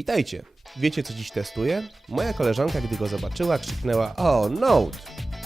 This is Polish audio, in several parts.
Witajcie! Wiecie co dziś testuję? Moja koleżanka, gdy go zobaczyła, krzyknęła O, Note!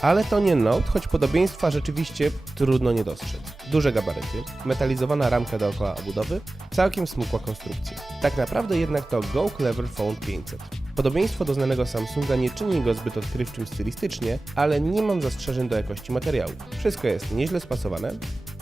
Ale to nie Note, choć podobieństwa rzeczywiście trudno nie dostrzec. Duże gabaryty, metalizowana ramka dookoła obudowy, całkiem smukła konstrukcja. Tak naprawdę jednak to Go Clever Phone 500. Podobieństwo do znanego Samsunga nie czyni go zbyt odkrywczym stylistycznie, ale nie mam zastrzeżeń do jakości materiału. Wszystko jest nieźle spasowane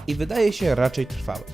i wydaje się raczej trwałe.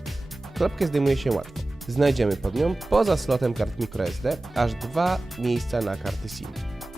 Klapkę zdejmuje się łatwo. Znajdziemy pod nią, poza slotem kart microSD, aż dwa miejsca na karty SIM.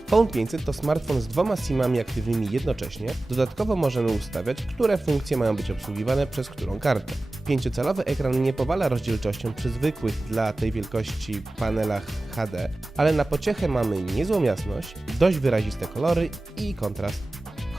Phone 500 to smartfon z dwoma SIM-ami aktywnymi jednocześnie. Dodatkowo możemy ustawiać, które funkcje mają być obsługiwane przez którą kartę. Pięciocalowy ekran nie powala rozdzielczością przy zwykłych dla tej wielkości panelach HD, ale na pociechę mamy niezłą jasność, dość wyraziste kolory i kontrast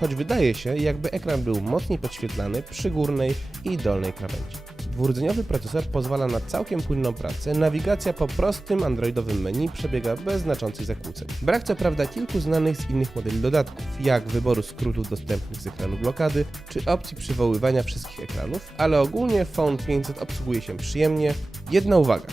choć wydaje się, jakby ekran był mocniej podświetlany przy górnej i dolnej krawędzi. Dwurdzeniowy procesor pozwala na całkiem płynną pracę, nawigacja po prostym androidowym menu przebiega bez znaczących zakłóceń. Brak co prawda kilku znanych z innych modeli dodatków, jak wyboru skrótów dostępnych z ekranu blokady, czy opcji przywoływania wszystkich ekranów, ale ogólnie Phone 500 obsługuje się przyjemnie. Jedna uwaga,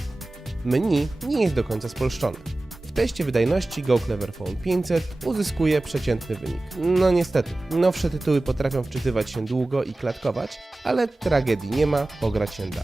menu nie jest do końca spolszczone. Teście wydajności Go Clever Phone 500 uzyskuje przeciętny wynik. No niestety, nowsze tytuły potrafią wczytywać się długo i klatkować, ale tragedii nie ma, pograć się da.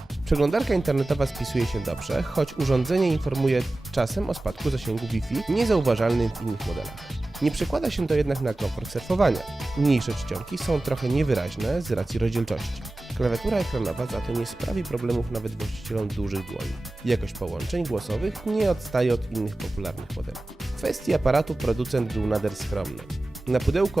Przeglądarka internetowa spisuje się dobrze, choć urządzenie informuje czasem o spadku zasięgu Wi-Fi niezauważalnym w innych modelach. Nie przekłada się to jednak na komfort surfowania. Mniejsze czcionki są trochę niewyraźne z racji rozdzielczości. Klawiatura ekranowa to nie sprawi problemów nawet właścicielom dużych dłoni. Jakość połączeń głosowych nie odstaje od innych popularnych modeli. W kwestii aparatu producent był nader skromny. Na pudełku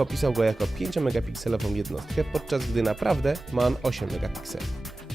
opisał go jako 5-megapikselową jednostkę, podczas gdy naprawdę ma on 8 megapikseli.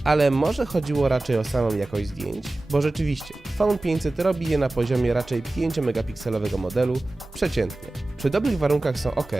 Ale może chodziło raczej o samą jakość zdjęć? Bo rzeczywiście, Phone 500 robi je na poziomie raczej 5-megapikselowego modelu, przeciętnie. Przy dobrych warunkach są ok,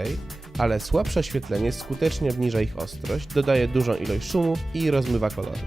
ale słabsze oświetlenie skutecznie obniża ich ostrość, dodaje dużą ilość szumów i rozmywa kolory.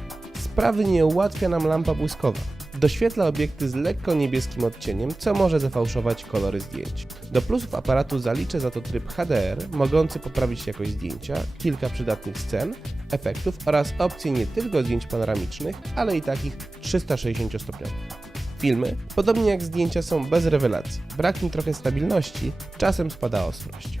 Sprawy nie ułatwia nam lampa błyskowa. Doświetla obiekty z lekko niebieskim odcieniem, co może zafałszować kolory zdjęć. Do plusów aparatu zaliczę za to tryb HDR, mogący poprawić jakość zdjęcia, kilka przydatnych scen, efektów oraz opcje nie tylko zdjęć panoramicznych, ale i takich 360 stopniowych. Filmy, podobnie jak zdjęcia, są bez rewelacji. Brak im trochę stabilności, czasem spada ostrość.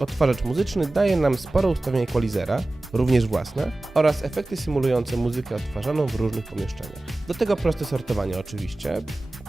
Odtwarzacz muzyczny daje nam sporo ustawień equalizera, również własne, oraz efekty symulujące muzykę odtwarzaną w różnych pomieszczeniach. Do tego proste sortowanie oczywiście,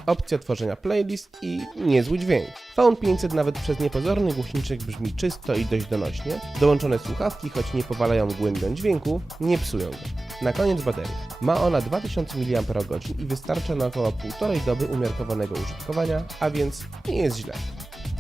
opcja tworzenia playlist i niezły dźwięk. Phone 500 nawet przez niepozorny głośniczek brzmi czysto i dość donośnie. Dołączone słuchawki, choć nie powalają głębią dźwięku, nie psują go. Na koniec bateria. Ma ona 2000 mAh i wystarcza na około 1,5 doby umiarkowanego użytkowania, a więc nie jest źle.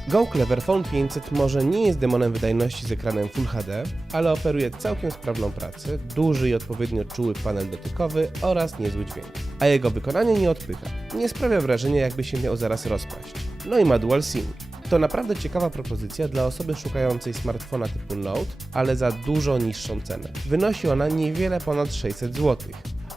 Go Clever Phone 500 może nie jest demonem wydajności z ekranem Full HD, ale oferuje całkiem sprawną pracę, duży i odpowiednio czuły panel dotykowy oraz niezły dźwięk. A jego wykonanie nie odpycha. Nie sprawia wrażenia, jakby się miał zaraz rozpaść. No i ma Dual SIM. To naprawdę ciekawa propozycja dla osoby szukającej smartfona typu Note, ale za dużo niższą cenę. Wynosi ona niewiele ponad 600 zł.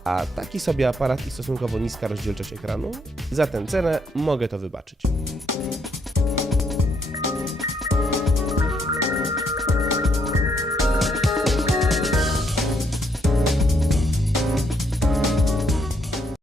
A taki sobie aparat i stosunkowo niska rozdzielczość ekranu? Za tę cenę mogę to wybaczyć.